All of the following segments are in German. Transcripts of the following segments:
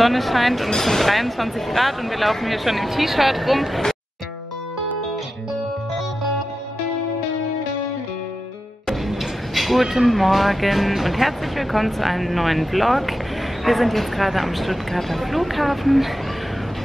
Sonne scheint und es sind 23 Grad und wir laufen hier schon im T-Shirt rum. Guten Morgen und herzlich willkommen zu einem neuen Vlog. Wir sind jetzt gerade am Stuttgarter Flughafen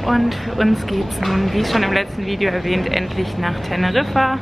und für uns geht es nun, wie schon im letzten Video erwähnt, endlich nach Teneriffa.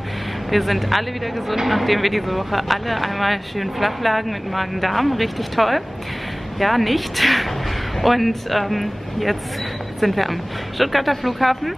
Wir sind alle wieder gesund, nachdem wir diese Woche alle einmal schön flach lagen mit Magen-Darm. Richtig toll. Ja, nicht. Und ähm, jetzt sind wir am Stuttgarter Flughafen.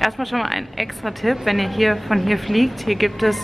Erstmal schon mal ein extra Tipp, wenn ihr hier von hier fliegt. Hier gibt es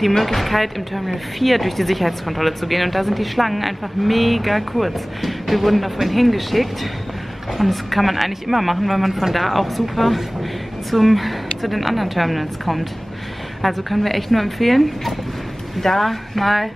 die Möglichkeit, im Terminal 4 durch die Sicherheitskontrolle zu gehen. Und da sind die Schlangen einfach mega kurz. Wir wurden da vorhin hingeschickt. Und das kann man eigentlich immer machen, weil man von da auch super zum, zu den anderen Terminals kommt. Also können wir echt nur empfehlen, da mal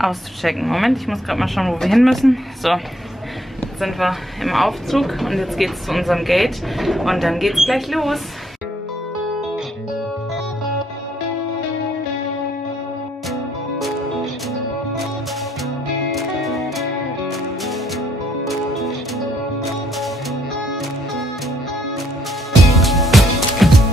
auszuchecken. Moment, ich muss gerade mal schauen, wo wir hin müssen. So, sind wir im Aufzug und jetzt geht es zu unserem Gate und dann geht es gleich los.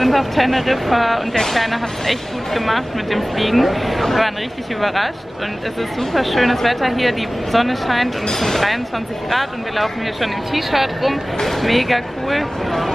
Sind auf Teneriffa und der Kleine hat es echt gut gemacht mit dem Fliegen. Wir waren richtig überrascht und es ist super schönes Wetter hier. Die Sonne scheint und es sind 23 Grad und wir laufen hier schon im T-Shirt rum. Mega cool.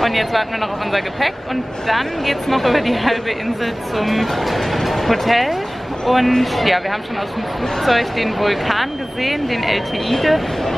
Und jetzt warten wir noch auf unser Gepäck und dann geht es noch über die halbe Insel zum Hotel. Und ja, wir haben schon aus dem Flugzeug den Vulkan gesehen, den El.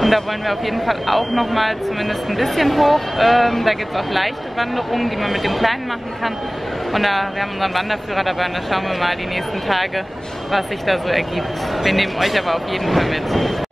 Und da wollen wir auf jeden Fall auch nochmal zumindest ein bisschen hoch. Ähm, da gibt es auch leichte Wanderungen, die man mit dem Kleinen machen kann. Und da, wir haben unseren Wanderführer dabei und da schauen wir mal die nächsten Tage, was sich da so ergibt. Wir nehmen euch aber auf jeden Fall mit.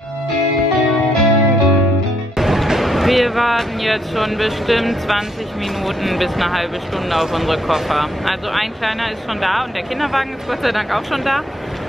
Warten jetzt schon bestimmt 20 Minuten bis eine halbe Stunde auf unsere Koffer. Also ein kleiner ist schon da und der Kinderwagen ist Gott sei Dank auch schon da.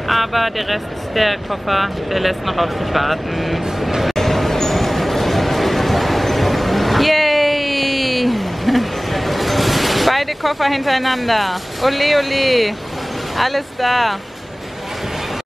Aber der Rest der Koffer, der lässt noch auf sich warten. Yay! Beide Koffer hintereinander. Ole, ole. Alles da.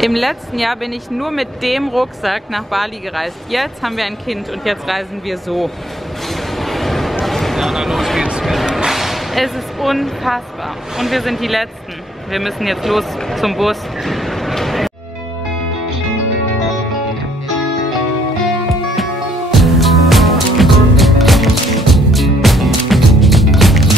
Im letzten Jahr bin ich nur mit dem Rucksack nach Bali gereist. Jetzt haben wir ein Kind und jetzt reisen wir so. Ja, dann los geht's. Es ist unfassbar. Und wir sind die Letzten. Wir müssen jetzt los zum Bus.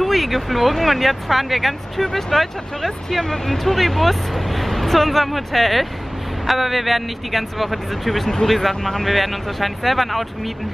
TUI geflogen und jetzt fahren wir ganz typisch deutscher Tourist hier mit einem Touribus zu unserem Hotel. Aber wir werden nicht die ganze Woche diese typischen Touri-Sachen machen. Wir werden uns wahrscheinlich selber ein Auto mieten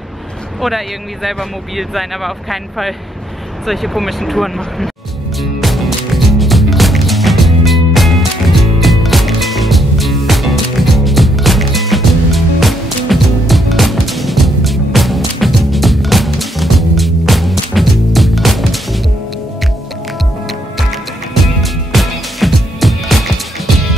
oder irgendwie selber mobil sein, aber auf keinen Fall solche komischen Touren machen.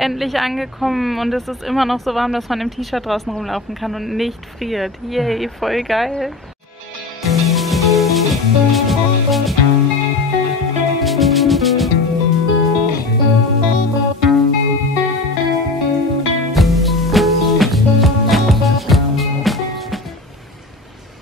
Endlich angekommen und es ist immer noch so warm, dass man im T-Shirt draußen rumlaufen kann und nicht friert. Yay, voll geil.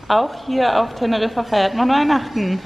Auch hier auf Teneriffa feiert man Weihnachten.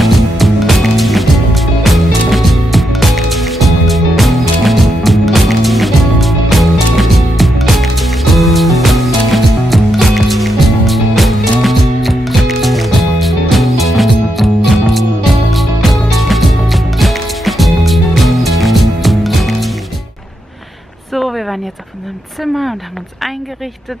Eingerichtet.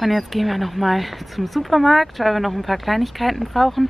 Und jetzt gehen wir nochmal zum Supermarkt, weil wir noch ein paar Kleinigkeiten brauchen.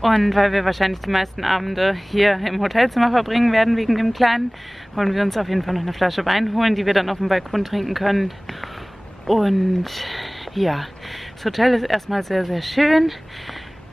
Und weil wir wahrscheinlich die meisten Abende hier im Hotelzimmer verbringen werden wegen dem Kleinen, wollen wir uns auf jeden Fall noch eine Flasche Wein holen, die wir dann auf dem Balkon trinken können. Und ja, das Hotel ist erstmal sehr, sehr schön.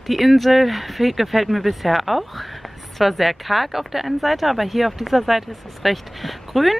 Die Insel gefällt mir bisher auch. Es ist zwar sehr karg auf der einen Seite, aber hier auf dieser Seite ist es recht grün.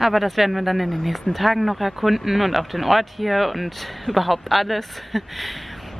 Aber das werden wir dann in den nächsten Tagen noch erkunden und auch den Ort hier und überhaupt alles.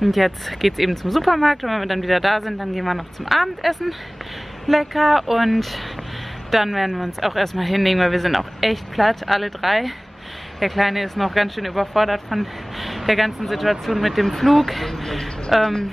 Und jetzt geht es eben zum Supermarkt und wenn wir dann wieder da sind, dann gehen wir noch zum Abendessen. Lecker und dann werden wir uns auch erstmal hinlegen, weil wir sind auch echt platt, alle drei. Der Kleine ist noch ganz schön überfordert von der ganzen Situation mit dem Flug. Ähm,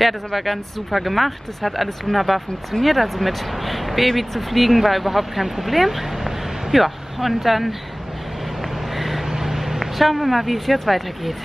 der hat es aber ganz super gemacht. Das hat alles wunderbar funktioniert. Also mit Baby zu fliegen war überhaupt kein Problem. Ja, und dann schauen wir mal, wie es jetzt weitergeht.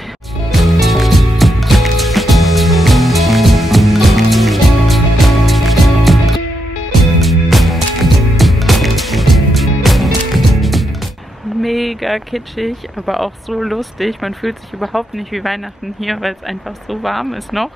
mega kitschig, aber auch so lustig. Man fühlt sich überhaupt nicht wie Weihnachten hier, weil es einfach so warm ist noch.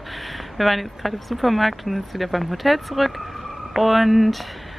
Wir waren jetzt gerade im Supermarkt und sind jetzt wieder beim Hotel zurück und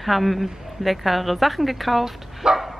haben leckere Sachen gekauft.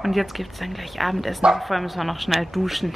Und jetzt gibt es dann gleich Abendessen. Vorher müssen wir noch schnell duschen.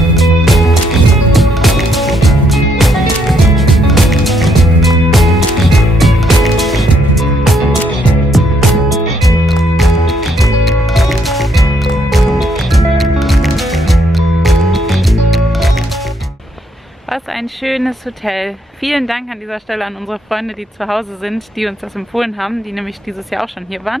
Schönes Hotel. Vielen Dank an dieser Stelle an unsere Freunde, die zu Hause sind, die uns das empfohlen haben, die nämlich dieses Jahr auch schon hier waren.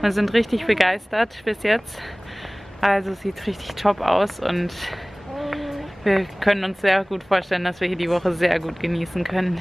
Wir sind richtig begeistert bis jetzt. Also sieht richtig top aus und wir können uns sehr gut vorstellen, dass wir hier die Woche sehr gut genießen können.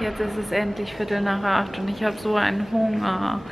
Jetzt ist es endlich Viertel nach acht und ich habe so einen Hunger.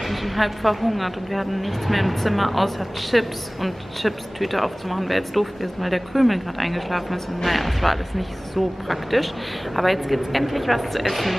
Ich bin schon halb verhungert und wir hatten nichts mehr im Zimmer außer Chips. Und Chips-Tüte aufzumachen wäre jetzt doof gewesen, weil der Krümel gerade eingeschlafen ist. Und naja, das war alles nicht so praktisch. Aber jetzt gibt es endlich was zu essen.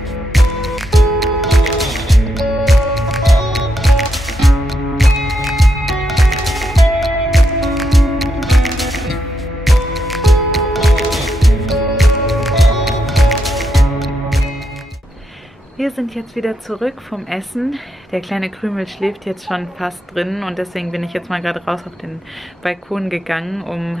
Jetzt wieder zurück vom Essen. Der kleine Krümel schläft jetzt schon fast drin und deswegen bin ich jetzt mal gerade raus auf den Balkon gegangen, um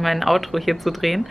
mein Outro hier zu drehen.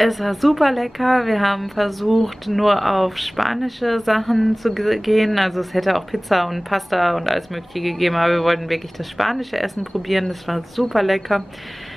Es war super lecker. Wir haben versucht, nur auf spanische Sachen zu gehen. Also es hätte auch Pizza und Pasta und alles mögliche gegeben, aber wir wollten wirklich das spanische Essen probieren. Das war super lecker.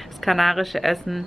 Das kanarische Essen.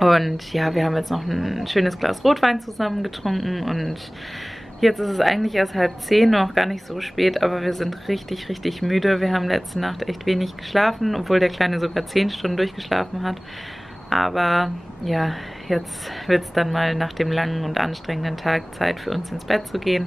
Und ja, wir haben jetzt noch ein schönes Glas Rotwein zusammen getrunken und Jetzt ist es eigentlich erst halb zehn, noch gar nicht so spät, aber wir sind richtig, richtig müde. Wir haben letzte Nacht echt wenig geschlafen, obwohl der Kleine sogar zehn Stunden durchgeschlafen hat. Aber ja, jetzt wird es dann mal nach dem langen und anstrengenden Tag Zeit für uns ins Bett zu gehen.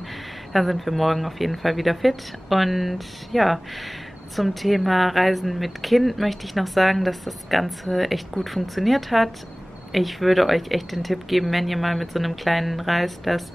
Dann sind wir morgen auf jeden Fall wieder fit. Und ja, zum Thema Reisen mit Kind möchte ich noch sagen, dass das Ganze echt gut funktioniert hat. Ich würde euch echt den Tipp geben, wenn ihr mal mit so einem Kleinen reist, dass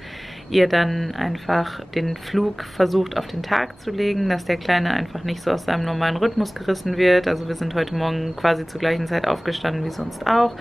ihr dann einfach den Flug versucht auf den Tag zu legen, dass der Kleine einfach nicht so aus seinem normalen Rhythmus gerissen wird. Also wir sind heute Morgen quasi zur gleichen Zeit aufgestanden wie sonst auch.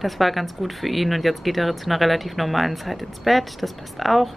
Das war ganz gut für ihn und jetzt geht er zu einer relativ normalen Zeit ins Bett. Das passt auch.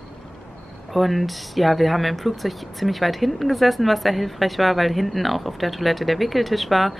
Und ja, wir haben im Flugzeug ziemlich weit hinten gesessen, was sehr hilfreich war, weil hinten auch auf der Toilette der Wickeltisch war.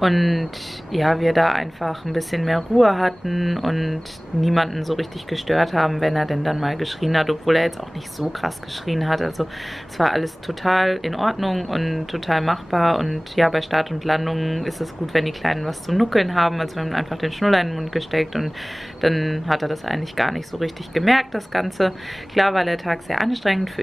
Und ja, wir da einfach ein bisschen mehr Ruhe hatten und niemanden so richtig gestört haben, wenn er denn dann mal geschrien hat, obwohl er jetzt auch nicht so krass geschrien hat. Also es war alles total in Ordnung und total machbar. Und ja, bei Start und Landung ist es gut, wenn die Kleinen was zum Nuckeln haben. Also wir haben einfach den Schnuller in den Mund gesteckt und dann hat er das eigentlich gar nicht so richtig gemerkt, das Ganze. Klar war der Tag sehr anstrengend für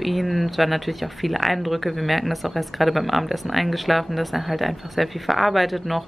ihn. Es waren natürlich auch viele Eindrücke. Wir merken das auch erst gerade beim Abendessen eingeschlafen, dass er halt einfach sehr viel verarbeitet noch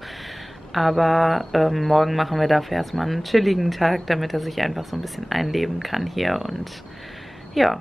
aber ähm, morgen machen wir dafür erstmal einen chilligen Tag, damit er sich einfach so ein bisschen einleben kann hier. Und ja,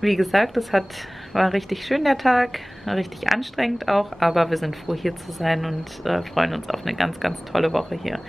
wie gesagt, es hat War richtig schön der Tag, richtig anstrengend auch, aber wir sind froh hier zu sein und äh, freuen uns auf eine ganz, ganz tolle Woche hier.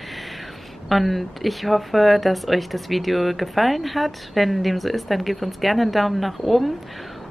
Und ich hoffe, dass euch das Video gefallen hat. Wenn dem so ist, dann gebt uns gerne einen Daumen nach oben.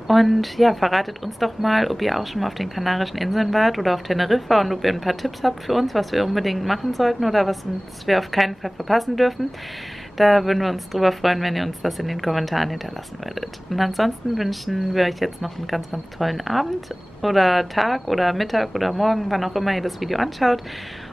Und ja, verratet uns doch mal, ob ihr auch schon mal auf den Kanarischen Inseln wart oder auf Teneriffa und ob ihr ein paar Tipps habt für uns, was wir unbedingt machen sollten oder was uns wir auf keinen Fall verpassen dürfen. Da würden wir uns drüber freuen, wenn ihr uns das in den Kommentaren hinterlassen würdet. Und ansonsten wünschen wir euch jetzt noch einen ganz, ganz tollen Abend oder Tag oder Mittag oder Morgen, wann auch immer ihr das Video anschaut.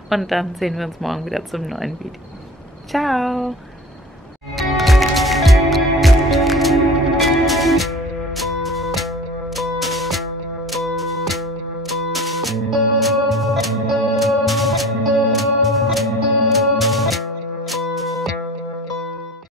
Und dann sehen wir uns morgen wieder zum neuen Video. Ciao!